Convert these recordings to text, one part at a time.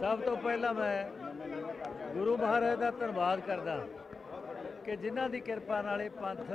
ਸਭ ਤੋਂ ਪਹਿਲਾਂ ਮੈਂ ਗੁਰੂ ਮਹਾਰਾਜ ਦਾ ਧੰਨਵਾਦ ਕਰਦਾ ਕਿ ਜਿਨ੍ਹਾਂ ਦੀ ਕਿਰਪਾ ਨਾਲ ਇਹ ਪੰਥ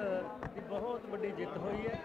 ਦੀ ਬਹੁਤ ਵੱਡੀ ਜਿੱਤ ਹੋਈ ਹੈ।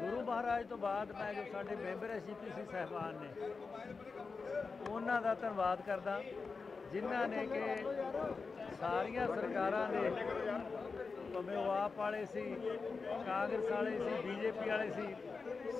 ਗੁਰੂ ਮਹਾਰਾਜ ਤੋਂ ਬਾਅਦ ਮੈਂ ਜੋ ਸਾਡੇ ਮੈਂਬਰ ਐਸਜੀਪੀਸੀ ਸਹਿਬਾਨ ਨੇ, ਉਹਨਾਂ ਦਾ ਧੰਨਵਾਦ ਕਰਦਾ, ਜਿਨ੍ਹਾਂ ਨੇ ਕਿ ਸਾਰੀਆਂ ਸਰਕਾਰਾਂ ਨੇ ਭਾਵੇਂ ਉਹ ਆਪ ਵਾਲੇ ਸੀ, ਕਾਂਗਰਸ ਵਾਲੇ ਸੀ, ਬੀਜੇਪੀ ਵਾਲੇ ਸੀ,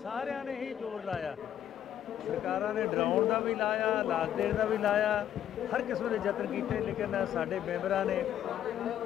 ਸਾਰਿਆਂ ਨੇ ਹੀ ਜ਼ੋਰ ਲਾਇਆ। ਸਰਕਾਰਾਂ ਨੇ ਡਰਾਉਣ ਦਾ ਵੀ ਲਾਇਆ ਲਾਗ ਦੇਣ ਦਾ ਵੀ ਲਾਇਆ, ਹਰ ਕਿਸਮ ਦੇ ਯਤਨ ਕੀਤੇ, ਲੇਕਿਨ ਸਾਡੇ ਮੈਂਬਰਾਂ ਨੇ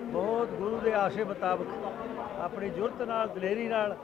ਬਹੁਤ ਗੁਰੂ ਦੇ ਆਸ਼ੇ ਮੁਤਾਬਕ ਆਪਣੀ ਜੁਰਤ ਨਾਲ, ਦਲੇਰੀ ਨਾਲ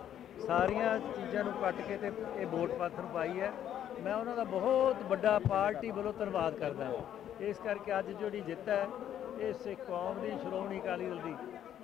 ਸਾਰੀਆਂ ਚੀਜ਼ਾਂ ਨੂੰ ਕੱਟ ਕੇ ਤੇ ਇਹ ਵੋਟ ਪਾਥਰ ਪਾਈ ਹੈ। ਮੈਂ ਉਹਨਾਂ ਦਾ ਬਹੁਤ ਵੱਡਾ ਪਾਰਟੀ ਵੱਲੋਂ ਧੰਨਵਾਦ ਕਰਦਾ ਇਸ ਕਰਕੇ ਅੱਜ ਜਿਹੜੀ ਜਿੱਤ ਹੈ, ਇਹ ਸਿੱਖ ਕੌਮ ਦੀ, ਸ਼੍ਰੋਮਣੀ ਅਕਾਲੀ ਦਲ ਦੀ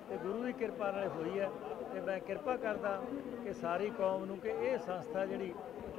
ਤੇ ਗੁਰੂ ਦੀ ਕਿਰਪਾ ਨਾਲ ਹੋਈ ਹੈ ਤੇ ਮੈਂ ਕਿਰਪਾ ਕਰਦਾ ਕਿ ਸਾਰੀ ਕੌਮ ਨੂੰ ਕਿ ਇਹ ਸੰਸਥਾ ਜਿਹੜੀ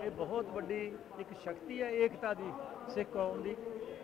ਇਹ ਬਹੁਤ ਵੱਡੀ ਇੱਕ ਸ਼ਕਤੀ ਹੈ ਏਕਤਾ ਦੀ ਸਿੱਖ ਕੌਮ ਦੀ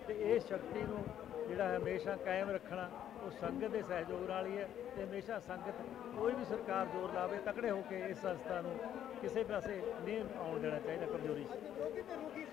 ਤੇ ਇਹ ਸ਼ਕਤੀ ਨੂੰ ਜਿਹੜਾ ਹਮੇਸ਼ਾ ਕਾਇਮ ਰੱਖਣਾ ਉਹ ਸੰਗਤ ਦੇ ਸਹਿਯੋਗ ਨਾਲ ਹੀ ਹੈ ਤੇ ਹਮੇਸ਼ਾ ਸੰਗਤ ਕੋਈ ਵੀ ਸਰਕਾਰ ਜ਼ੋਰ ਲਾਵੇ ਤਕੜੇ ਹੋ ਕੇ ਇਸ ਸੰਸਥਾ ਨੂੰ ਕਿਸੇ ਪਾਸੇ ਨਹੀਂ ਆਉਣ ਦੇਣਾ ਚਾਹੀਦਾ ਕਮਜ਼ੋਰੀ 'ਚ।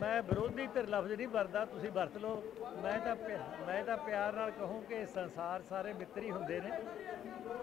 ਮੈਂ ਵਿਰੋਧੀ ਧਿਰ ਲਫ਼ਜ਼ ਨਹੀਂ ਵਰਦਾ ਤੁਸੀਂ ਵਰਤ ਲਓ। ਮੈਂ ਤਾਂ ਪਿਆ- ਮੈਂ ਤਾਂ ਪਿਆਰ ਨਾਲ ਕਹੂੰ ਕਿ ਸੰਸਾਰ ਸਾਰੇ ਮਿੱਤਰੀ ਹੁੰਦੇ ਨੇ।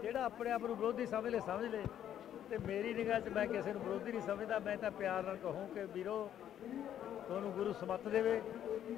ਜਿਹੜਾ ਆਪਣੇ ਆਪ ਨੂੰ ਵਿਰੋਧੀ ਸਮਝ ਲੈ ਸਮਝ ਲੈ। ਤੇ ਮੇਰੀ ਨਿਗਾਹ 'ਚ ਮੈਂ ਕਿਸੇ ਨੂੰ ਵਿਰੋਧੀ ਨਹੀਂ ਸਮਝਦਾ, ਮੈਂ ਤਾਂ ਪਿਆਰ ਨਾਲ ਕਹੂੰ ਕਿ ਵੀਰੋ, ਤੁਹਾਨੂੰ ਗੁਰੂ ਸਮਤ ਦੇਵੇ।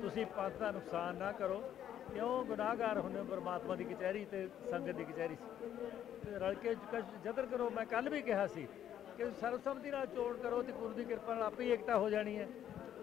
ਤੁਸੀਂ ਪੰਥ ਦਾ ਨੁਕਸਾਨ ਨਾ ਕਰੋ। ਕਿਉਂ? ਗੁਨਾਹਗਾਰ ਹੁੰਦੇ ਹੋ ਪਰਮਾਤਮਾ ਦੀ ਕਚਹਿਰੀ ਤੇ ਸੰਗਤ ਦੀ ਕਚਹਿਰੀ 'ਚ ਤੇ ਰਲ ਕੇ ਜ- ਕਰੋ। ਮੈਂ ਕੱਲ ਵੀ ਕਿਹਾ ਸੀ ਕਿ ਸਰਬਸੰਮਤੀ ਨਾਲ ਚੋਣ ਕਰੋ ਤੇ ਗੁਰੂ ਦੀ ਕਿਰਪਾ ਨਾਲ ਆਪੇ ਹੀ ਏਕਤਾ ਹੋ ਜਾਣੀ ਹੈ।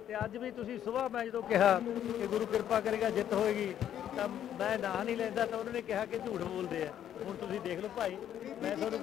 ਤੇ ਅੱਜ ਵੀ ਤੁਸੀਂ ਸਵੇਰ ਮੈਂ ਜਦੋਂ ਕਿਹਾ ਕਿ ਗੁਰੂ ਕਿਰਪਾ ਕਰੇਗਾ, ਜਿੱਤ ਹੋਏਗੀ, ਤਾਂ ਮੈਂ ਨਾਂ ਨਹੀਂ ਲੈਂਦਾ, ਤਾਂ ਉਹਨਾਂ ਨੇ ਕਿਹਾ ਕਿ ਝੂਠ ਬੋਲਦੇ ਆ। ਹੁਣ ਤੁਸੀਂ ਦੇਖ ਲਓ ਭਾਈ, ਮੈਂ ਤੁਹਾਨੂੰ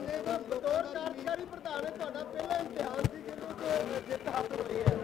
ਬਤੌਰ ਕਾਰਜਕਾਰੀ ਪ੍ਰਧਾਨ ਹੈ ਤੁਹਾਡਾ ਪਹਿਲਾ ਇਮਤਿਹਾਨ ਸੀ ਜਿਹਨੂੰ ਤੋਂ ਜਿੱਤ ਹਾਸਲ ਹੋਈ ਹੈ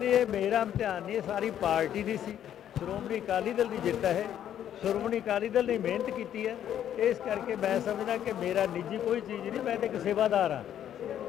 ਤੇ ਇਹ ਮੇਰਾ ਇਮਤਿਹਾਨ ਨਹੀਂ, ਇਹ ਸਾਰੀ ਪਾਰਟੀ ਦੀ ਸੀ। ਸ਼੍ਰੋਮਣੀ ਅਕਾਲੀ ਦਲ ਦੀ ਜਿੱਤ ਹੈ। ਇਹ। ਸ਼੍ਰੋਮਣੀ ਅਕਾਲੀ ਦਲ ਨੇ ਮਿਹਨਤ ਕੀਤੀ ਹੈ। ਇਸ ਕਰਕੇ ਮੈਂ ਸਮਝਦਾ ਕਿ ਮੇਰਾ ਨਿੱਜੀ ਕੋਈ ਚੀਜ਼ ਨਹੀਂ, ਮੈਂ ਤਾਂ ਇੱਕ ਸੇਵਾਦਾਰ ਹਾਂ।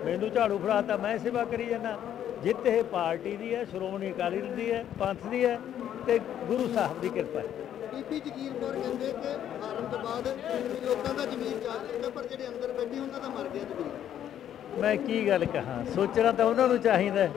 ਮੈਨੂੰ ਝਾੜੂ ਫੜਾਤਾ, ਮੈਂ ਸੇਵਾ ਕਰੀ ਜਾਂਦਾ। ਜਿੱਤ ਇਹ ਪਾਰਟੀ ਦੀ ਹੈ ਸ਼੍ਰੋਮਣੀ ਅਕਾਲੀ ਦਲ ਦੀ ਹੈ ਪੰਥ ਦੀ ਹੈ ਤੇ ਗੁਰੂ ਸਾਹਿਬ ਦੀ ਕਿਰਪਾ ਹੈ। ਬੀਬੀ ਜਗੀਰ ਕੌਰ ਕਹਿੰਦੇ ਕਿ ਹਾਰਨ ਤੋਂ ਬਾਅਦ ਲੋਕਾਂ ਦਾ ਜ਼ਮੀਰ ਜਾਗ ਜਾਂਦਾ ਪਰ ਜਿਹੜੇ ਅੰਦਰ ਬੈਠੇ ਉਹਨਾਂ ਦਾ ਮਰ ਗਿਆ ਜ਼ਮੀਰ ਮੈਂ ਕੀ ਗੱਲ ਕਹਾਂ? ਸੋਚਣਾ ਤਾਂ ਉਹਨਾਂ ਨੂੰ ਚਾਹੀਦਾ ਹੈ।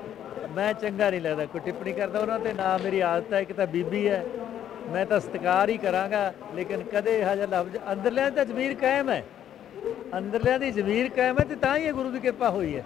ਮੈਂ ਚੰਗਾ ਨਹੀਂ ਲੱਗਦਾ ਕੋਈ ਟਿੱਪਣੀ ਕਰਦਾ ਉਹਨਾਂ ਤੇ ਨਾ ਮੇਰੀ ਆਦਤ ਹੈ ਇੱਕ ਤਾਂ ਬੀਬੀ ਹੈ। ਮੈਂ ਤਾਂ ਸਤਿਕਾਰ ਹੀ ਕਰਾਂਗਾ ਲੇਕਿਨ ਕਦੇ ਇਹੋ ਜਿਹਾ ਲਫ਼ਜ਼ ਅੰਦਰਲਿਆਂ ਦੀ ਤਾਂ ਜ਼ਮੀਰ ਕਾਇਮ ਹੈ। ਅੰਦਰਲਿਆਂ ਦੀ ਜ਼ਮੀਰ ਕਾਇਮ ਹੈ ਤੇ ਤਾਂ ਹੀ ਇਹ ਗੁਰੂ ਦੀ ਕਿਰਪਾ ਹੋਈ ਹੈ।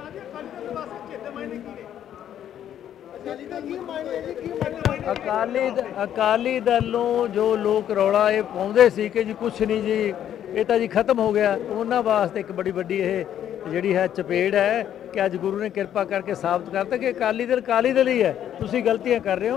ਅਕਾਲੀ ਅਕਾਲੀ ਦ- ਅਕਾਲੀ ਦਲ ਨੂੰ ਜੋ ਲੋਕ ਰੌਲਾ ਇਹ ਪਾਉਂਦੇ ਸੀ ਕਿ ਜੀ ਕੁਛ ਨਹੀਂ ਜੀ, ਇਹ ਤਾਂ ਜੀ ਖਤਮ ਹੋ ਗਿਆ। ਉਹਨਾਂ ਵਾਸਤੇ ਇੱਕ ਬੜੀ ਵੱਡੀ ਇਹ ਜਿਹੜੀ ਹੈ ਚਪੇੜ ਹੈ ਕਿ ਅੱਜ ਗੁਰੂ ਨੇ ਕਿਰਪਾ ਕਰਕੇ ਸਾਬਤ ਕਰਤਾ ਕਿ ਅਕਾਲੀ ਦਲ ਅਕਾਲੀ ਦਲ ਹੀ ਹੈ। ਤੁਸੀਂ ਗਲਤੀਆਂ ਕਰ ਰਹੇ ਹੋ।